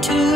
to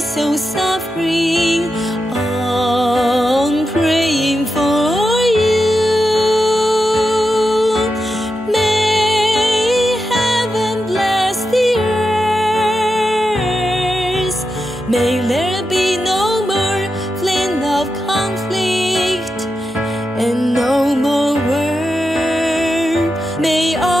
May all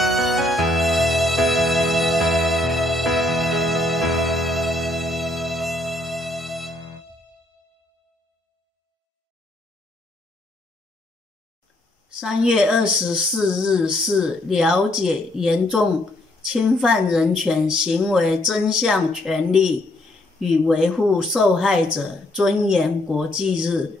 三月二十四日是了解严重侵犯人权行为真相权利与维护受害者尊严国际日。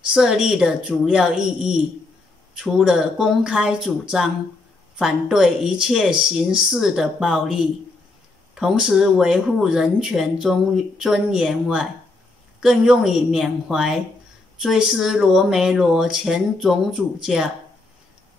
设立的主要意义，除了公开主张反对一切形式的暴力，同时维护人权尊尊严外，更用以缅怀追思罗梅罗前总主教。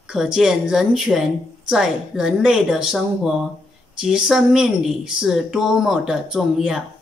可见人权在人类的生活及生命里是多么的重要。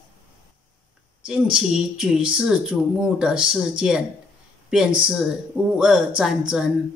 近期举世瞩目的事件，便是乌俄战争。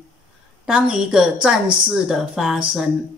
当一个战事的发生，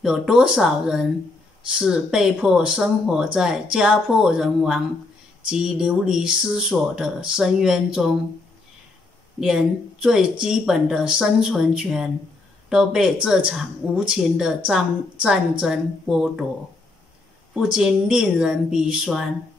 有多少人是被迫生活在家破人亡、及流离失所的深渊中，连最基本的生存权都被这场无情的战战争剥夺，不禁令人鼻酸。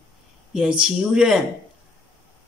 也祈愿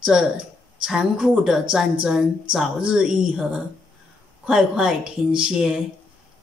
这残酷的战争早日愈合，快快停歇，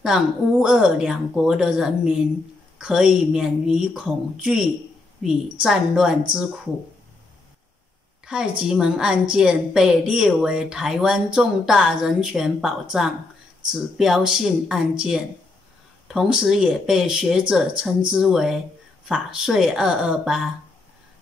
让乌俄两国的人民可以免于恐惧与战乱之苦。太极门案件被列为台湾重大人权保障指标性案件，同时也被学者称之为“法税二二八”。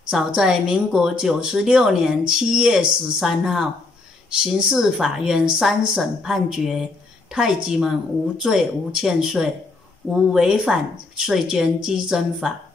早在民国九十六年七月十三号，刑事法院三审判决太极门无罪、无欠税、无违反税捐稽征法。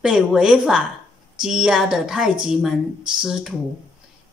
被违法羁押的太极门师徒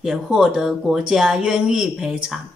也获得国家冤狱赔偿。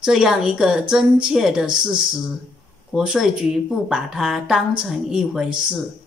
这样一个真切的事实，国税局不把它当成一回事。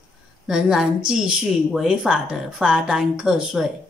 仍然继续违法的发单课税，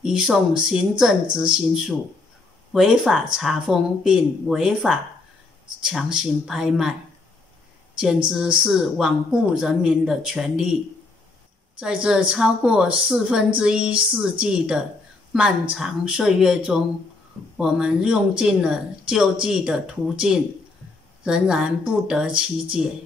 移送行政执行署，违法查封并违法强行拍卖，简直是罔顾人民的权利。在这超过四分之一世纪的漫长岁月中，我们用尽了救济的途径，仍然不得其解。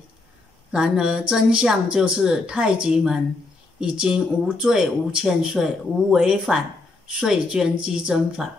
然而，真相就是太极门已经无罪、无欠税、无违反税捐稽征法。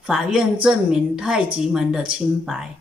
法院证明太极门的清白。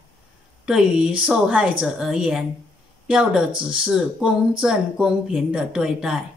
对于受害者而言，要的只是公正、公平的对待，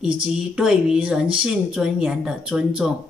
以及对于人性尊严的尊重。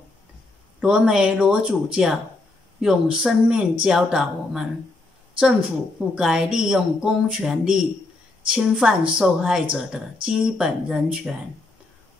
罗梅罗主教用生命教导我们：政府不该利用公权力。侵犯受害者的基本人权，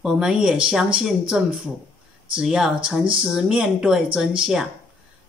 我们也相信政府只要诚实面对真相，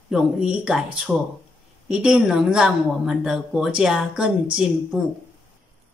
勇于改错，一定能让我们的国家更进步。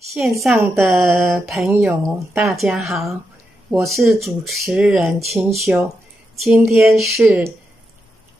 线上的朋友，大家好，我是主持人清修，今天是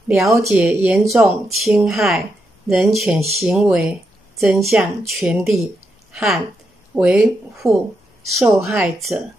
了解严重侵害人权行为真相权利。和维护受害者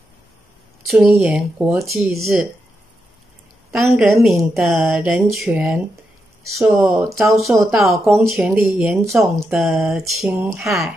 尊严国际日，当人民的人权受遭受到公权力严重的侵害，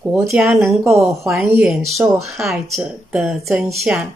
国家能够还原受害者的真相，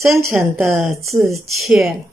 真诚的致歉，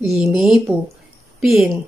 以弥补并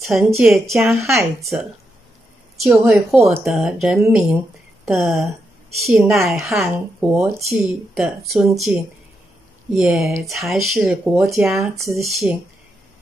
惩戒加害者。就会获得人民的信赖和国际的尊敬，也才是国家之幸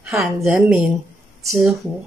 和人民之福。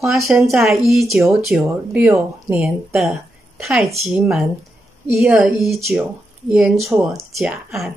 发生在一九九六年的太极门一二一九冤错假案，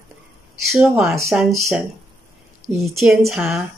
司法三审，以监察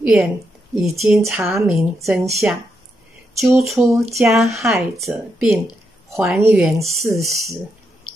院已经查明真相。揪出加害者并还原事实，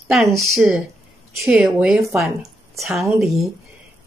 但是却违反常理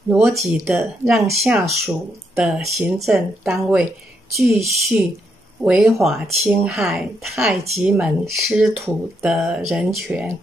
逻辑的让下属的行政单位继续违法侵害太极门师徒的人权，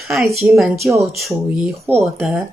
太极门就处于获得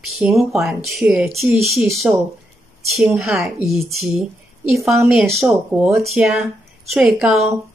平缓却继续受侵害，以及一方面受国家。最高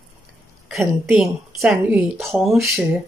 肯定赞誉，同时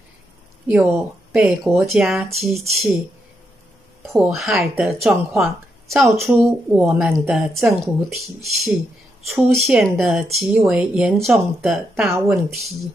又被国家机器迫害的状况，造出我们的政府体系出现了极为严重的大问题。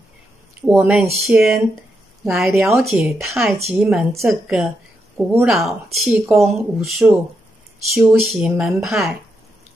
我们先来了解太极门这个古老气功武术修行门派，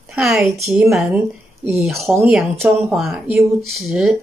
太极门。以弘扬中华优质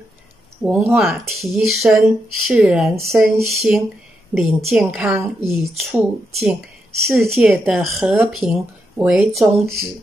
文化、提升世人身心领健康，以促进世界的和平为宗旨，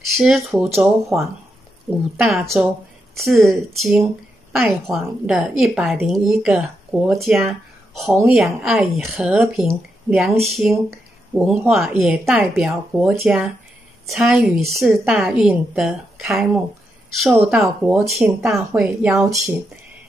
师徒走访五大洲，至今拜访了一百零一个国家，弘扬爱与和平、良心文化，也代表国家参与四大运的开幕。受到国庆大会邀请，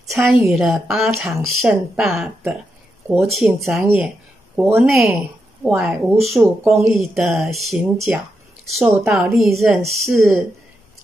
参与了八场盛大的国庆展演，国内外无数公益的行脚，受到历任四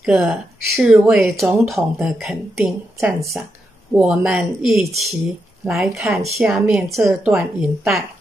个世卫总统的肯定赞赏。我们一起来看下面这段影带。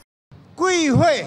贵会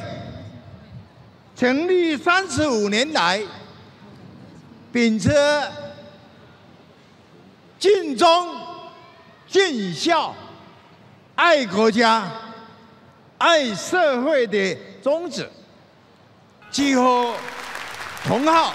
成立三十五年来，秉持。尽忠、尽孝、爱国家、爱社会的宗旨，集合同好，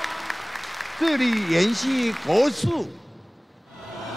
致力延续国术，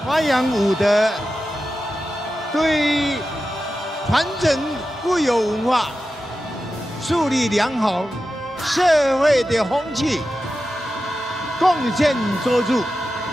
发扬武德，对传承固有文化，树立良好社会的风气，贡献卓著，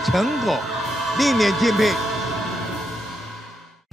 成果。令人敬佩。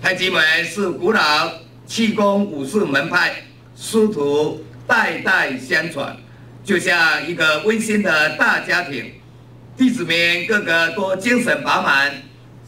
太极门是古老气功武术门派，师徒代代相传，就像一个温馨的大家庭。弟子们个个都精神饱满，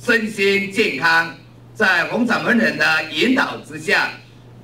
身心健康。在洪掌门人的引导之下，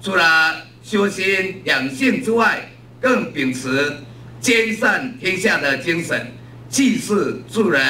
除了修心养性之外，更秉持兼善天下的精神，济世助人。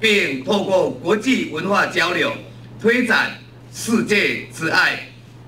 并透过国际文化交流，推展世界之爱，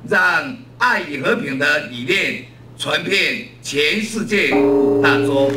让爱与和平的理念传遍全世界五大洲。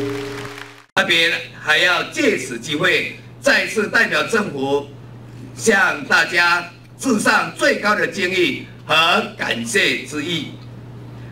那边还要借此机会，再次代表政府，向大家致上最高的敬意和感谢之意。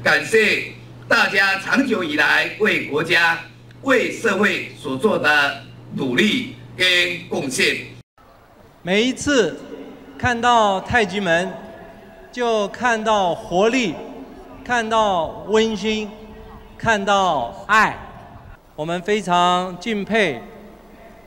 感谢大家长久以来为国家、为社会所做的努力。跟贡献。每一次看到太极门，就看到活力，看到温馨，看到爱。我们非常敬佩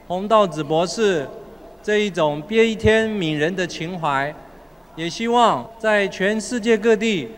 洪道子博士这一种悲天悯人的情怀，也希望在全世界各地，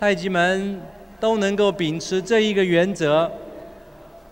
太极门都能够秉持这一个原则，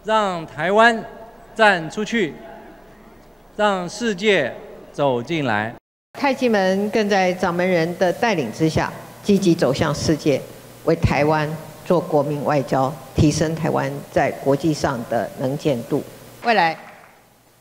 让台湾站出去。让世界走进来，太极门更在掌门人的带领之下，积极走向世界，为台湾做国民外交，提升台湾在国际上的能见度。未来，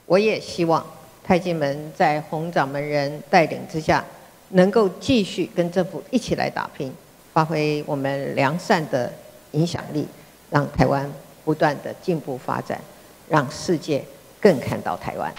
我也希望太极门在洪掌门人带领之下，能够继续跟政府一起来打拼，发挥我们良善的影响力，让台湾不断的进步发展，让世界更看到台湾。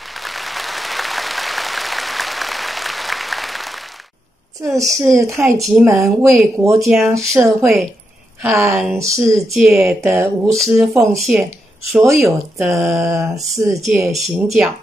这是太极门为国家、社会和世界的无私奉献，所有的世界行脚，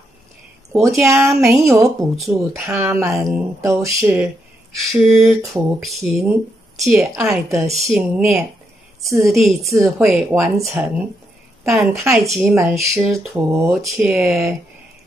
国家没有补助，他们都是师徒凭借爱的信念，自立自会完成。但太极门师徒却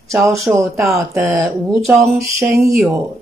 遭受到的无中生有。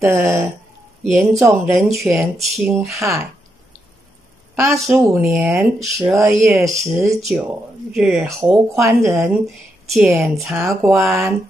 的严重人权侵害。八十五年十二月十九日，侯宽仁检察官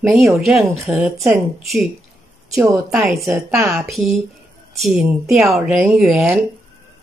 没有任何证据，就带着大批警调人员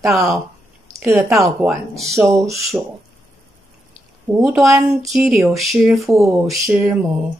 到各道馆搜索，无端拘留师父、师母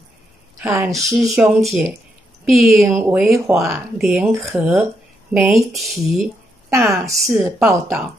和师兄姐。并违法联合媒体大肆报道，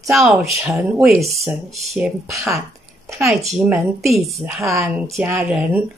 造成未审先判，太极门弟子和家人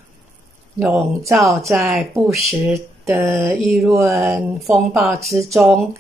笼罩在不实的议论风暴之中，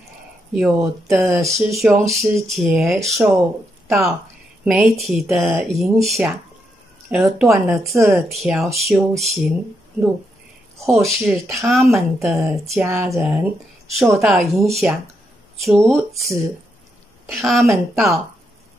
有的师兄师姐受到媒体的影响，而断了这条修行路。或是他们的家人受到影响，阻止他们到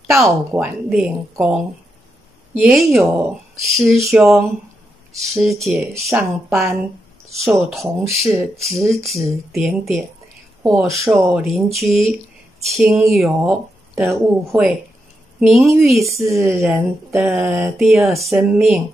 道馆练功；也有师兄师姐上班受同事指指点点，或受邻居、亲友的误会。名誉是人的第二生命。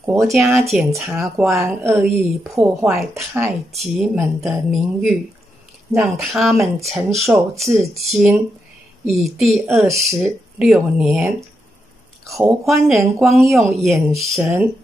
国家检察官恶意破坏太极门的名誉，让他们承受至今已第二十六年。侯宽仁光用眼神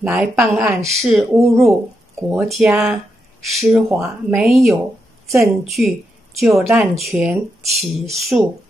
来办案是侮辱国家，施法没有证据就滥权起诉。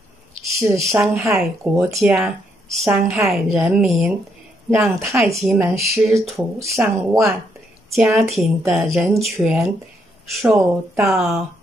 是伤害国家、伤害人民，让太极门师徒上万家庭的人权受到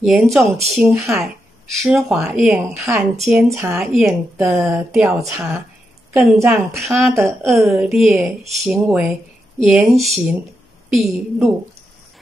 严重侵害。司法院和监察院的调查，更让他的恶劣行为严刑毕露。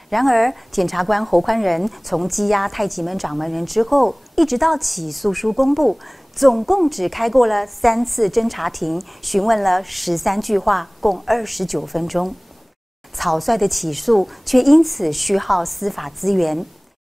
然而，检察官侯宽仁从羁押太极门掌门人之后，一直到起诉书公布，总共只开过了三次侦查庭，询问了十三句话，共二十九分钟。草率的起诉却因此虚耗司法资源。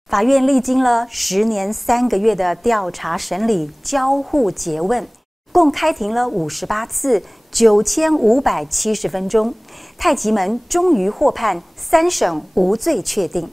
法院历经了十年三个月的调查审理、交互诘问，共开庭了五十八次。九千五百七十分钟，太极门终于获判三审无罪确定。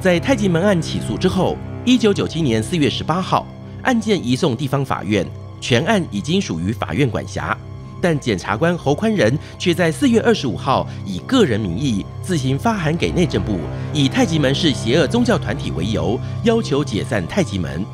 在太极门案起诉之后，一九九七年四月十八号，案件移送地方法院，全案已经属于法院管辖。但检察官侯宽仁却在四月二十五号以个人名义自行发函给内政部，以太极门是邪恶宗教团体为由，要求解散太极门。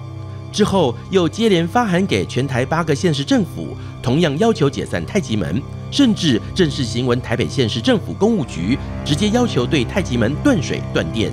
之后又接连发函给全台八个县市政府，同样要求解散太极门，甚至正式行文台北县市政府公务局，直接要求对太极门断水断电，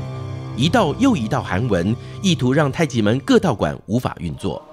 一道又一道函文，意图让太极门各道馆无法运作。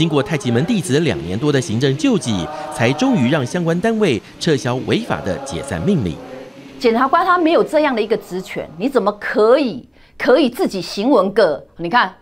经过太极门弟子两年多的行政救济，才终于让相关单位撤销违法的解散命令。检察官他没有这样的一个职权，你怎么可以可以自己行文个？你看。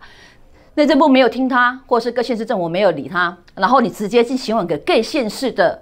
内政部没有听他，或是各县市政府没有理他，然后你直接去行文给各县市的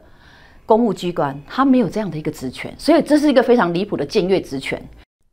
公务机关，他没有这样的一个职权，所以这是一个非常离谱的僭越职权。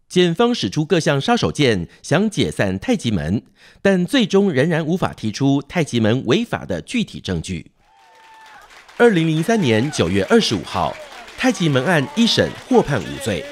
检方使出各项杀手锏，想解散太极门，但最终仍然无法提出太极门违法的具体证据。二零零三年九月二十五号，太极门案一审获判无罪，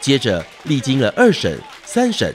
接着历经了二审、三审，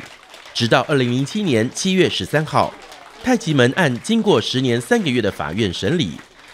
直到二零零七年七月十三号。太极门案经过十年三个月的法院审理，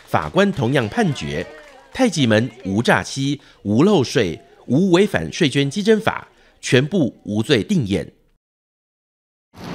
法官同样判决太极门无诈欺、无漏税、无违反税捐稽征法，全部无罪定验。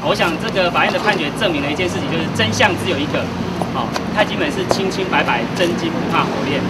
我想这个法院的判决证明了一件事情，就是真相只有一个。好，太极门是清清白白、真金不怕火炼。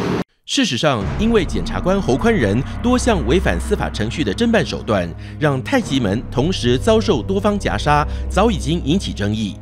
事实上，因为检察官侯宽仁多项违反司法程序的侦办手段，让太极门同时遭受多方夹杀，早已经引起争议。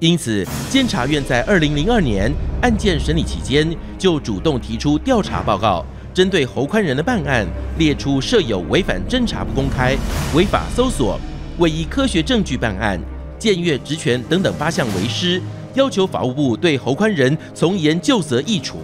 因此，监察院在二零零二年案件审理期间，就主动提出调查报告，针对侯宽仁的办案，列出设有违反侦查不公开、违法搜索、未依科学证据办案、僭越职权等等八项为师，要求法务部对侯宽仁从严就责易处。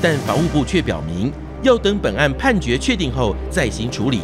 但法务部却表明，要等本案判决确定后再行处理。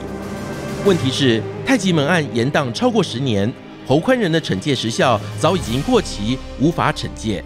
问题是，太极门案延宕超过十年。侯宽仁的惩戒时效早已经过期，无法惩戒。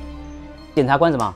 检察官什么？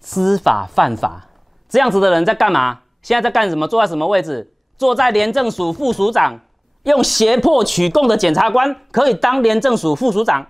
知法犯法，这样子的人在干嘛？现在在干什么？坐在什么位置？坐在廉政署副署长，用胁迫取供的检察官可以当廉政署副署长？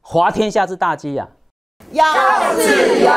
滑天下之大稽呀！要自由，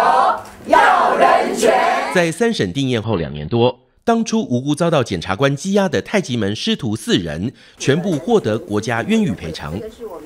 要人权。在三审定验后两年多。当初无辜遭到检察官羁押的太极门师徒四人，全部获得国家冤狱赔偿，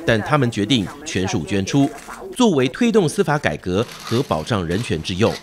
但他们决定全数捐出，作为推动司法改革和保障人权之用。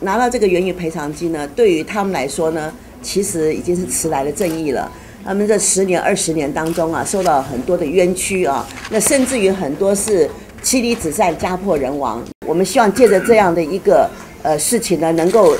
拿到这个冤狱赔偿金呢，对于他们来说呢，其实已经是迟来的正义了。他们这十年、二十年当中啊，受到很多的冤屈啊，那甚至于很多是妻离子散、家破人亡。我们希望借着这样的一个呃事情呢，能够。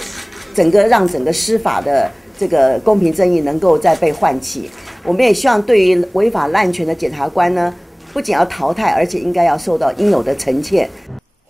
整个让整个司法的这个公平正义能够再被唤起，我们也希望对于违法滥权的检察官呢，不仅要淘汰，而且应该要受到应有的惩戒。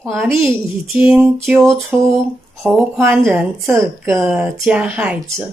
法律已经揪出侯宽仁这个加害者，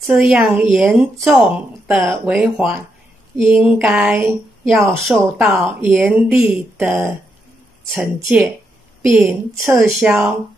这样严重的违法，应该要受到严厉的惩戒，并撤销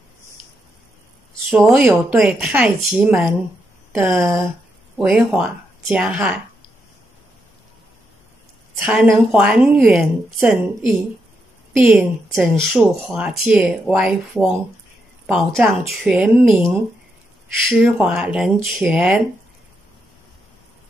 所有对太极门的违法加害，才能还原正义，并整肃法界歪风，保障全民司法人权。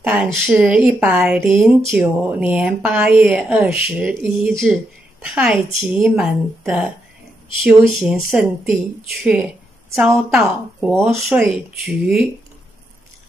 但是，一百零九年八月二十一日，太极门的修行圣地却遭到国税局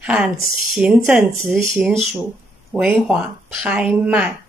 和行政执行署违法拍卖、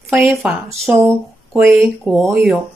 非法收归国有。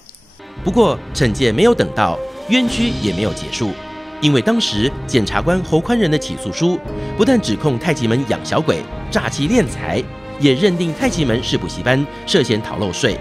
不过，惩戒没有等到，冤屈也没有结束。因为当时检察官侯宽仁的起诉书不但指控太极门养小鬼、诈欺敛财，也认定太极门是补习班，涉嫌逃漏税。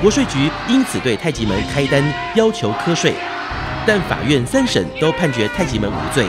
国税局因此对太极门开单，要求科税，但法院三审都判决太极门无罪。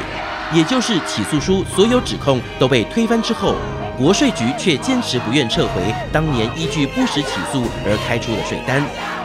也就是起诉书所有指控都被推翻之后，国税局却坚持不愿撤回当年依据不实起诉而开出的税单，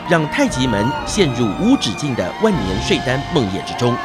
让太极门陷入无止境的万年税单梦魇之中。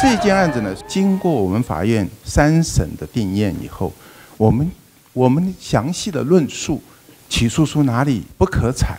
这件案子呢，经过我们法院三审的定验以后，我们我们详细的论述起诉书哪里不可采，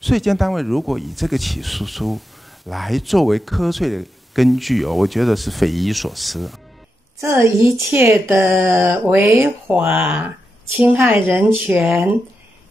税监单位如果以这个起诉书来作为科税的根据哦，我觉得是匪夷所思。这一切的违法侵害人权，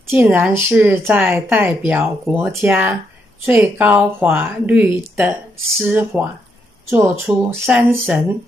竟然是在代表国家最高法律的司法。做出三审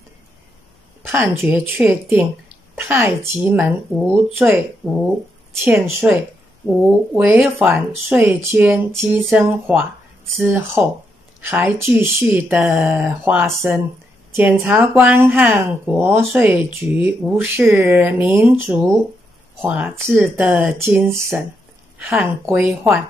判决，确定太极门无罪、无欠税、无违反税捐稽征法之后，还继续的发生。检察官和国税局无视民族法治的精神和规范，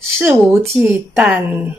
肆无忌惮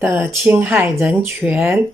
的侵害人权。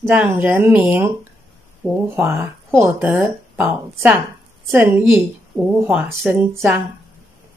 让人民无法获得保障，正义无法伸张，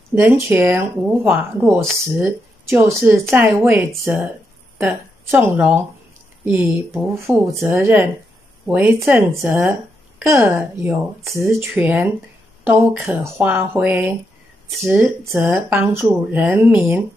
人权无法落实，就是在位者的纵容与不负责任。为政者各有职权，都可发挥职责，帮助人民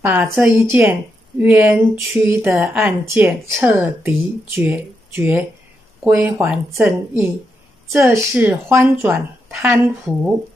把这一件。冤屈的案件彻底解决，归还正义，这是翻转贪腐、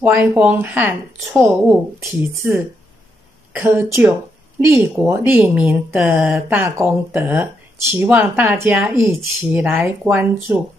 歪风和错误体制、窠臼、利国利民的大功德。期望大家一起来关注，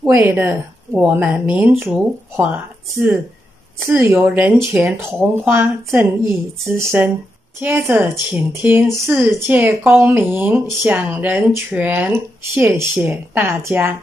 为了我们民族、法治、自由、人权同花正义之声。接着，请听世界公民享人权。谢谢大家。